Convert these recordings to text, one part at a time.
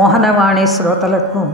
మోహనవాణి శ్రోతలకు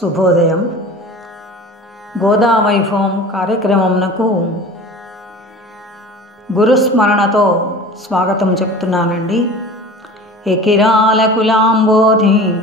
శుభోదయం. గోదావైభవం కార్యక్రమంనకు గురుస్మరణతో స్వాగతం చెప్తున్నానండి. ఎకిరాల కులాంబోధి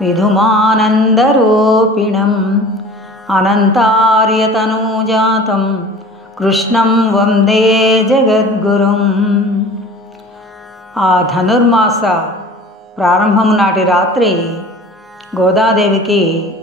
విధుమానందరూపిణం అనంతార్యతనూజాతం కృష్ణం వందే జగద్గురుం. ఆ ధనుర్మాస ప్రారంభం నాటి రాత్రి గోదాదేవికి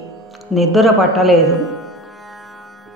నిద్ర పట్టలేదు.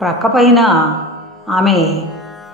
ప్రక్కపైన ఆమె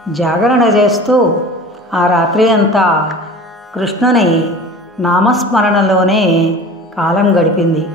జాగరణ చేస్తూ ఆ రాత్రి అంతా కృష్ణుని నామస్మరణలోనే కాలం గడిపింది.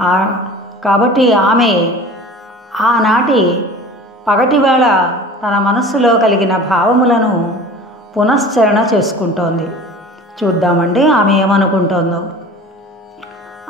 ఆ కాబట్టి ఆమె ఆనాటి పగటివేళ తన మనస్సులో కలిగిన భావములను పునశ్చరణ చేసుకుంటోంది. చూద్దామండి ఆమె ఏమనుకుంటోందో.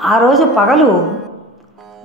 ఆ రోజు పగలు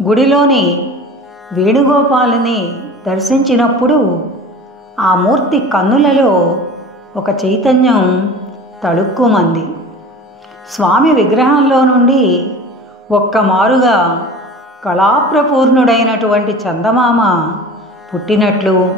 గుడిలోని వేణుగోపాలుని దర్శించినప్పుడు ఆ మూర్తి కన్నులలో ఒక చైతన్యం తళుక్కుమంది. స్వామి విగ్రహంలో నుండి ఒక్క మారుగా కళాప్రపూర్ణుడైనటువంటి చందమామ పుట్టినట్లు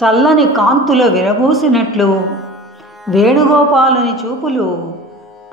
చల్లని కాంతులో విరబూసినట్లు వేణుగోపాలుని చూపులు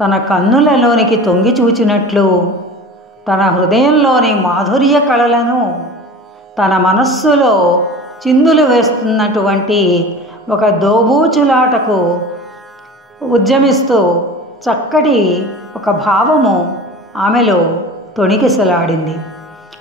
తన కన్నులలోనికి తొంగి చూచినట్లు తన హృదయంలోని మాధుర్య కళలను తన మనస్సులో చిందులు వేస్తున్నటువంటి ఒక దోబూచులాటకు ఉద్యమిస్తూ చక్కటి ఒక భావము ఆమెలో తొణికిసలాడింది.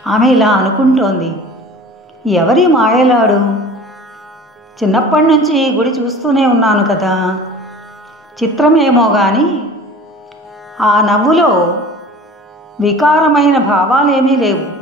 ఆమె ఇలా అనుకుంటోంది ఎవరి మాయలాడు? చిన్నప్పటి నుంచి గుడి చూస్తూనే ఉన్నాను కదా. చిత్రమేమో కానీ ఆ నవ్వులో వికారమైన భావాలేమీ లేవు.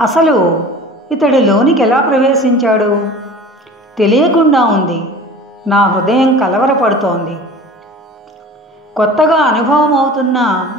అసలు ఇతడు లోనికి ఎలా ప్రవేశించాడు? తెలియకుండా ఉంది. నా హృదయం కలవరపడుతోంది. కొత్తగా అనుభవం అవుతున్న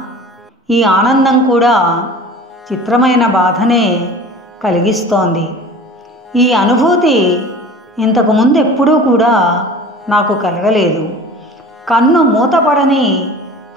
ఈ ఆనందం కూడా చిత్రమైన బాధనే కలిగిస్తోంది. ఈ అనుభూతి ఇంతకు ముందు ఎప్పుడూ కూడా నాకు కలగలేదు. కన్ను మూతపడని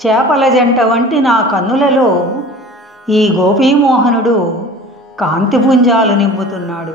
చేపల జంట వంటి నా కన్నులలో ఈ గోపీమోహనుడు కాంతిపుంజాలు నింపుతున్నాడు.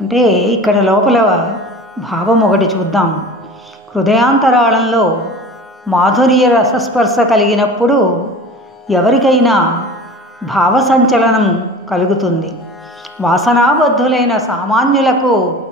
అంటే ఇక్కడ లోపల భావం ఒకటి చూద్దాం. హృదయాంతరాళంలో మాధుర్య రసస్పర్శ కలిగినప్పుడు ఎవరికైనా భావ సంచలనం కలుగుతుంది. వాసనాబద్ధులైన సామాన్యులకు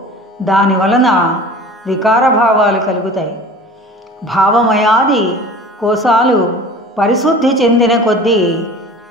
దాని వలన వికారభావాలు కలుగుతాయి. భావమయాది కోశాలు పరిశుద్ధి చెందిన కొద్దీ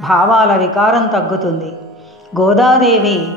భావాల వికారం తగ్గుతుంది. గోదాదేవి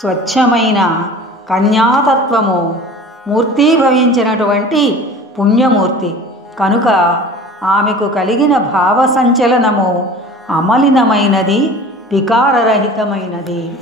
స్వచ్ఛమైన కన్యాతత్వము మూర్తీభవించినటువంటి పుణ్యమూర్తి. కనుక ఆమెకు కలిగిన భావ సంచలనము అమలినమైనది వికారరహితమైనది.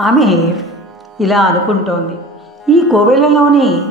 ఆమె ఇలా అనుకుంటోంది. ఈ కోవెలలోని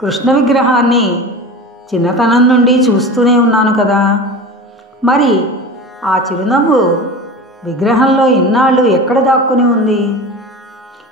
కృష్ణ విగ్రహాన్ని చిన్నతనం నుండి చూస్తూనే ఉన్నాను కదా. మరి ఆ చిరునవ్వు విగ్రహంలో ఇన్నాళ్ళు ఎక్కడ దాక్కుని ఉంది?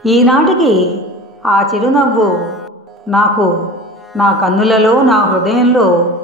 ఈనాటికి ఆ చిరునవ్వు నాకు నా కన్నులలో నా హృదయంలో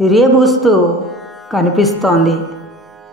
విరేబూస్తూ కనిపిస్తోంది.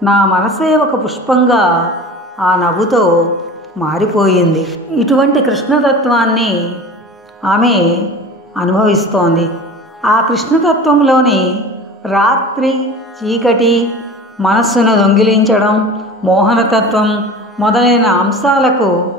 నా మనసే ఒక పుష్పంగా ఆ నవ్వుతో మారిపోయింది. ఇటువంటి కృష్ణతత్వాన్ని ఆమె అనుభవిస్తోంది. ఆ కృష్ణతత్వంలోని రాత్రి చీకటి మనస్సును దొంగిలించడం మోహనతత్వం మొదలైన అంశాలకు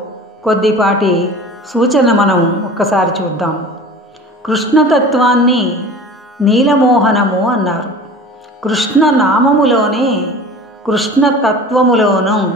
కొద్దిపాటి సూచన మనం ఒక్కసారి చూద్దాం. కృష్ణతత్వాన్ని నీలమోహనము అన్నారు. కృష్ణ నామములోనే కృష్ణతత్వములోనూ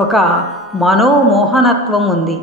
ఒక మనోమోహనత్వం ఉంది.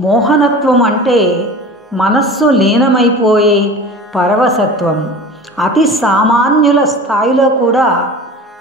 మోహనత్వం అంటే మనస్సు లీనమైపోయే పరవసత్వం అతి సామాన్యుల స్థాయిలో కూడా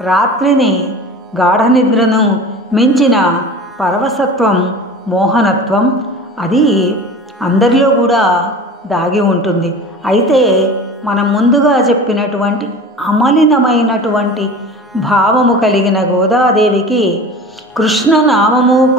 రాత్రిని గాఢనిద్రను మించిన పరవసత్వం మోహనత్వం అది అందరిలో కూడా దాగి ఉంటుంది. అయితే మనం ముందుగా చెప్పినటువంటి అమలినమైనటువంటి భావము కలిగిన గోదాదేవికి కృష్ణ నామము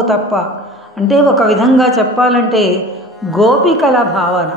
తప్ప అంటే ఒక విధంగా చెప్పాలంటే గోపికల భావన.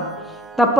తప్ప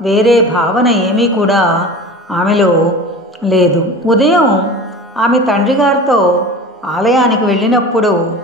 వేరే భావన ఏమీ కూడా ఆమెలో లేదు. ఉదయం ఆమె తండ్రి గారితో ఆలయానికి వెళ్ళినప్పుడు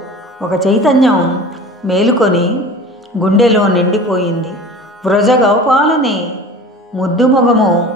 ఒక చైతన్యం మేలుకొని గుండెలో నిండిపోయింది. వ్రజ గోపాలని ముద్దుముఖము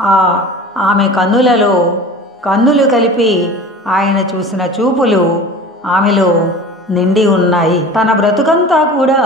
ఆ ఆమె కన్నులలో కన్నులు కలిపి ఆయన చూసిన చూపులు ఆమెలో నిండి ఉన్నాయి. తన బ్రతుకంతా కూడా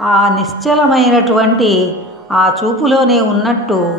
ఆ నిశ్చలమైనటువంటి ఆ చూపులోనే ఉన్నట్టు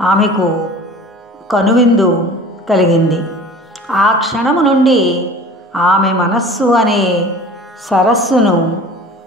ఆమెకు కనువిందు కలిగింది. ఆ క్షణము నుండి ఆమె మనస్సు అనే సరస్సును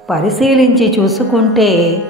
పరిశీలించి చూసుకుంటే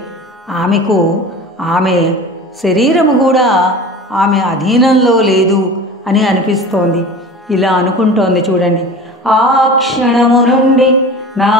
ఆమెకు ఆమె శరీరము కూడా ఆమె అధీనంలో లేదు అని అనిపిస్తోంది. ఇలా అనుకుంటోంది చూడండి. ఆ క్షణము నుండి నా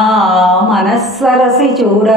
మనస్సరసి చూడ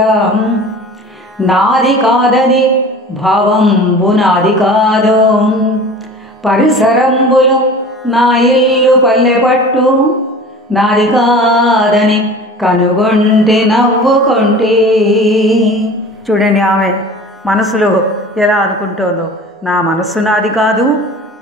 నాది కాదని భావంబు నాది కాదు. పరిసరంబులు నా ఇల్లు పల్లె పట్టు నాది కాదని కనుగొంటే నవ్వుకొంటే. చూడండి ఆమె మనసులో ఎలా అనుకుంటోందో. నా మనస్సు నాది కాదు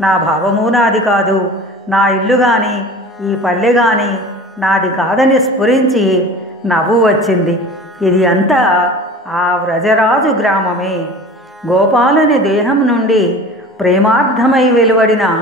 నా భావము నాది కాదు. నా ఇల్లు కానీ ఈ పల్లె కానీ నాది కాదని స్ఫురించి నవ్వు వచ్చింది. ఇది అంతా ఆ వ్రజరాజు గ్రామమే. గోపాలుని దేహం నుండి ప్రేమార్థమై వెలువడిన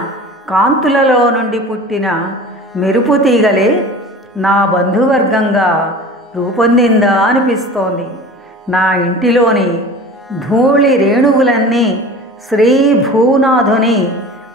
కాంతులలో నుండి పుట్టిన మెరుపు తీగలే నా బంధువర్గంగా రూపొందిందా అనిపిస్తోంది. నా ఇంటిలోని ధూళి రేణువులన్నీ శ్రీ భూనాథుని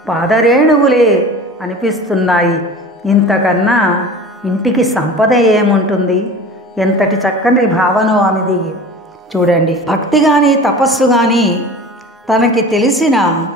పాదరేణువులే అనిపిస్తున్నాయి. ఇంతకన్నా ఇంటికి సంపద ఏముంటుంది? ఎంతటి చక్కని భావన ఆమెది. చూడండి భక్తి కానీ తపస్సు కానీ తనకి తెలిసిన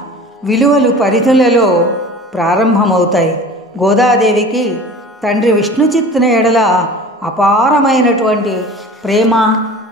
విలువలు పరిధులలో ప్రారంభమవుతాయి. గోదాదేవికి తండ్రి విష్ణు చిత్తున ఎడల అపారమైనటువంటి ప్రేమ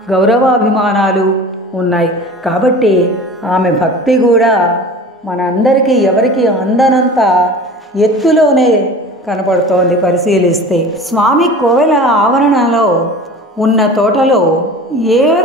గౌరవాభిమానాలు ఉన్నాయి. కాబట్టి ఆమె భక్తి కూడా మనందరికీ ఎవరికి అందనంత ఎత్తులోనే కనపడుతోంది పరిశీలిస్తే. స్వామి కోవెల ఆవరణలో ఉన్న తోటలో ఏ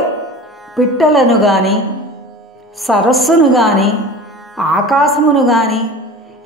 పిట్టలను కానీ సరస్సును కానీ ఆకాశమును కానీ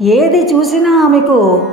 ఏది చూసినా ఆమెకు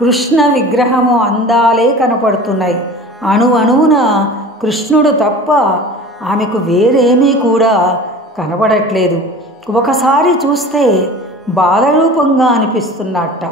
కృష్ణ విగ్రహము అందాలే కనపడుతున్నాయి. అణు అణువున కృష్ణుడు తప్ప ఆమెకు వేరేమీ కూడా కనపడట్లేదు. ఒకసారి చూస్తే బాలరూపంగా అనిపిస్తున్నట్ట.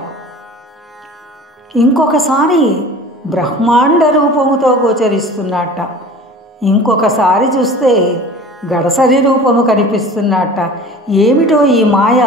ఇంకొకసారి బ్రహ్మాండ రూపముతో గోచరిస్తున్నట్ట. ఇంకొకసారి చూస్తే గడసరి రూపము కనిపిస్తున్నట్ట. ఏమిటో ఈ మాయ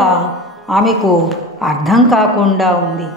ఆమెకు అర్థం కాకుండా ఉంది.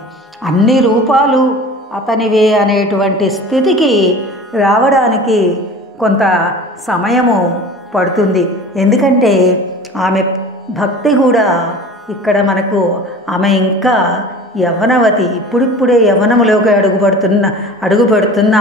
అన్ని రూపాలు అతనివే అనేటువంటి స్థితికి రావడానికి కొంత సమయము పడుతుంది. ఎందుకంటే ఆమె భక్తి కూడా ఇక్కడ మనకు ఆమె ఇంకా యవ్వనవతి ఇప్పుడిప్పుడే యవ్వనములోకి అడుగుపడుతున్న అడుగుపడుతున్న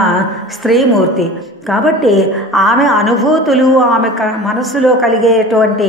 స్త్రీమూర్తి. కాబట్టి ఆమె అనుభూతులు ఆమె క మనసులో కలిగేటువంటి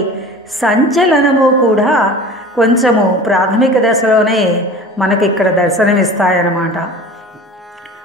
సంచలనము కూడా కొంచెము ప్రాథమిక దశలోనే మనకి ఇక్కడ దర్శనమిస్తాయన్నమాట.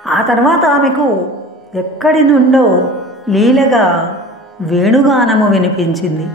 ఆ తర్వాత ఆమెకు ఎక్కడి నుండో లీలగా వేణుగానము వినిపించింది.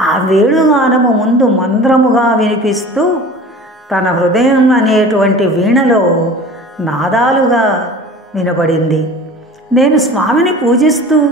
ఆ వేణుగానము ముందు మంద్రముగా వినిపిస్తూ తన హృదయం అనేటువంటి వీణలో నాదాలుగా వినబడింది. నేను స్వామిని పూజిస్తూ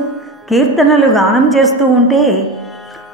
కీర్తనలు గానం చేస్తూ ఉంటే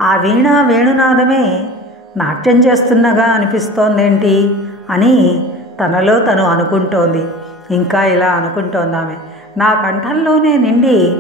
ఆ వీణ వేణునాదమే నాట్యం చేస్తున్నగా అనిపిస్తోందేంటి అని తనలో తను అనుకుంటోంది. ఇంకా ఇలా అనుకుంటోంది ఆమె నా కంఠంలోనే నిండి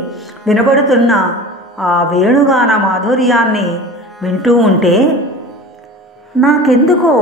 వినబడుతున్న ఆ వేణుగాన మాధుర్యాన్ని వింటూ ఉంటే నాకెందుకో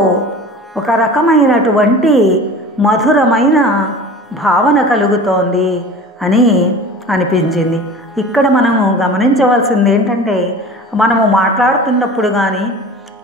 ఒక రకమైనటువంటి మధురమైన భావన కలుగుతోంది అని అనిపించింది. ఇక్కడ మనము గమనించవలసింది ఏంటంటే మనము మాట్లాడుతున్నప్పుడు కానీ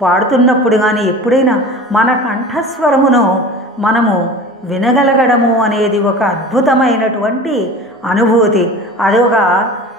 పాడుతున్నప్పుడు కానీ ఎప్పుడైనా మన కంఠస్వరమును మనము వినగలగడము అనేది ఒక అద్భుతమైనటువంటి అనుభూతి. అది ఒక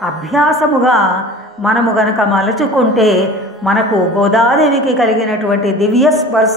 అభ్యాసముగా మనము గనక మలుచుకుంటే మనకు గోదాదేవికి కలిగినటువంటి దివ్య స్పర్శ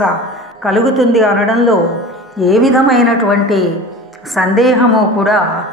కలుగుతుంది అనడంలో ఏ విధమైనటువంటి సందేహము కూడా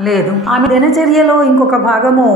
లేదు. ఆమె దినచర్యలో ఇంకొక భాగము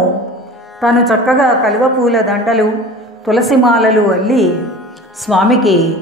తను చక్కగా కలువ పూల దండలు తులసి మాలలు అల్లి స్వామికి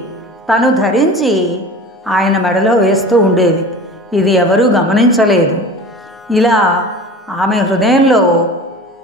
తను ధరించి ఆయన మెడలో వేస్తూ ఉండేది. ఇది ఎవరూ గమనించలేదు. ఇలా ఆమె హృదయంలో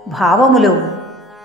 భావములు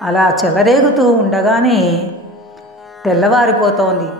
అలా చెలరేగుతూ ఉండగానే తెల్లవారిపోతోంది.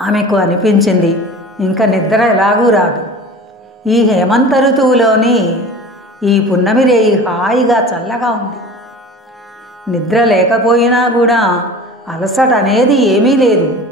ఆమెకు అనిపించింది. ఇంకా నిద్ర ఎలాగూ రాదు. ఈ హేమంత ఋతువులోని ఈ పున్నమి రేయి హాయిగా చల్లగా ఉంది. నిద్ర లేకపోయినా కూడా అలసట అనేది ఏమీ లేదు.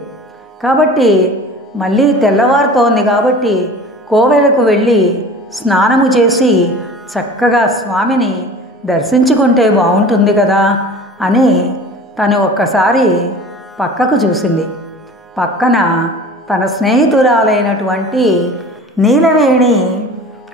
కాబట్టి మళ్ళీ తెల్లవారుతోంది కాబట్టి కోవెలకు వెళ్ళి స్నానము చేసి చక్కగా స్వామిని దర్శించుకుంటే బాగుంటుంది కదా అని తను ఒక్కసారి పక్కకు చూసింది. పక్కన తన స్నేహితురాలైనటువంటి నీలవేణి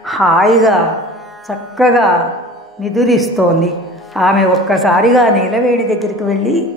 హాయిగా చక్కగా నిదురిస్తోంది. ఆమె ఒక్కసారిగా నీలవేణి దగ్గరికి వెళ్ళి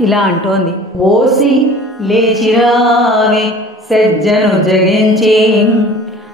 ఇలా అంటోంది. ఓసి లేచిరాని సజ్జను జగించి.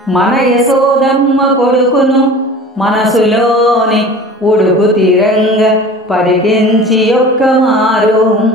మన యశోదమ్మ కొడుకును మనసులోని ఉడుగు తిరంగ పరికించి ఒక్క మారు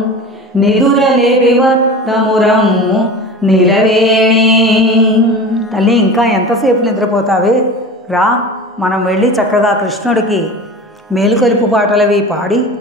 నిదుర నిలవేణి. తల్లి ఇంకా ఎంతసేపు నిద్రపోతావే? రా మనం వెళ్ళి చక్కగా కృష్ణుడికి మేలుకొలుపు పాటలవి పాడి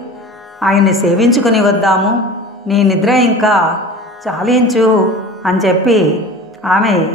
ఆయన్ని సేవించుకుని వద్దాము. నీ నిద్ర ఇంకా చాలించు అని చెప్పి ఆమె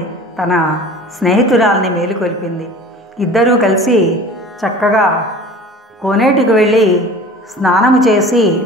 తన స్నేహితురాల్ని మేలుకొల్పింది. ఇద్దరూ కలిసి చక్కగా కోనేటికి వెళ్ళి స్నానము చేసి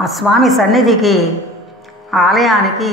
ఆ స్వామి సన్నిధికి ఆలయానికి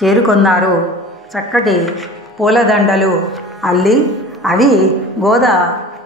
చేరుకున్నారు చక్కటి పూలదండలు అల్లి అవి గోద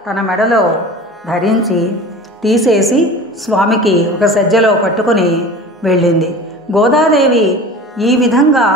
తన మెడలో ధరించి తీసేసి స్వామికి ఒక సజ్జలో పట్టుకుని వెళ్ళింది. గోదాదేవి ఈ విధంగా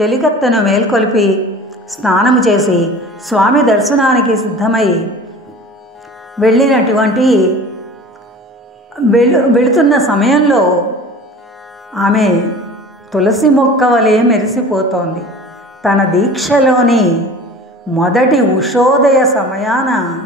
చెలికత్తను మేల్కొలిపి స్నానము చేసి స్వామి దర్శనానికి సిద్ధమై వెళ్ళినటువంటి వెళు వెళుతున్న సమయంలో ఆమె తులసి మొక్క వలె మెరిసిపోతోంది. తన దీక్షలోని మొదటి ఉషోదయ సమయాన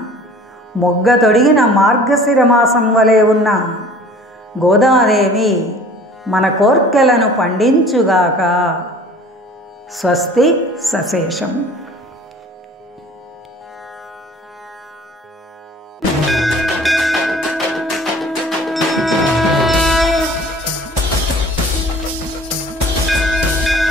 మొగ్గ తొడిగిన మార్గశిర మాసం వలె ఉన్న గోదాదేవి మన కోర్కెలను పండించుగాక. స్వస్తి సశేషం.